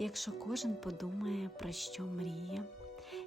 Якщо кожен подумає, про що мріє,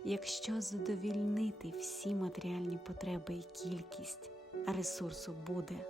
якщо задовільнити всі матеріальні потреби і кількість ресурсу буде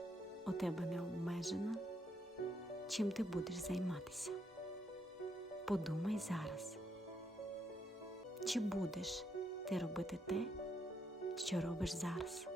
у тебе не обмежена, чим ти будеш займатися? Подумай зараз, чи будеш ти робити те, що робиш зараз?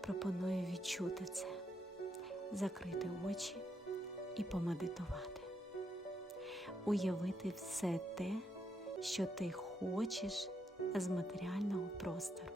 Пропоную відчути це, закрити очі і помедитувати, уявити все те, що ти хочеш з матеріального простору.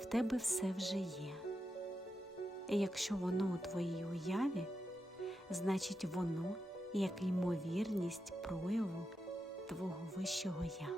В тебе все вже є. І якщо воно у твоїй уяві, значить воно як ймовірність прояву твого вищого я.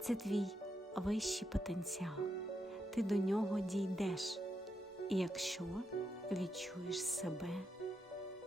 Це твій вищий потенціал. Ти до нього дійдеш, якщо відчуєш себе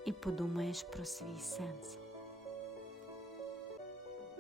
і подумаєш про свій сенс.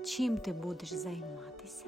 Чим ти будеш займатися,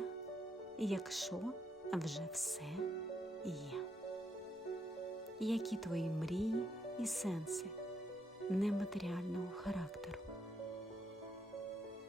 якщо вже все є? Які твої мрії і сенси нематеріального характеру?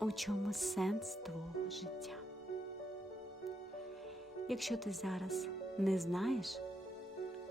У чому сенс твого життя? Якщо ти зараз не знаєш,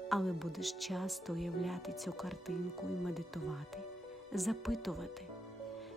але будеш часто уявляти цю картинку і медитувати, запитувати,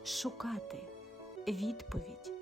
шукати відповідь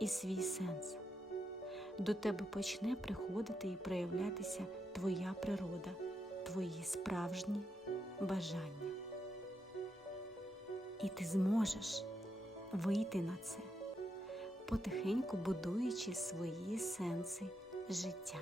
і свій сенс, до тебе почне приходити і проявлятися твоя природа, твої справжні бажання. І ти зможеш вийти на це, потихеньку будуючи свої сенси життя,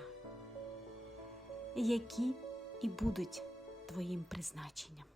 які і будуть твоїм призначенням.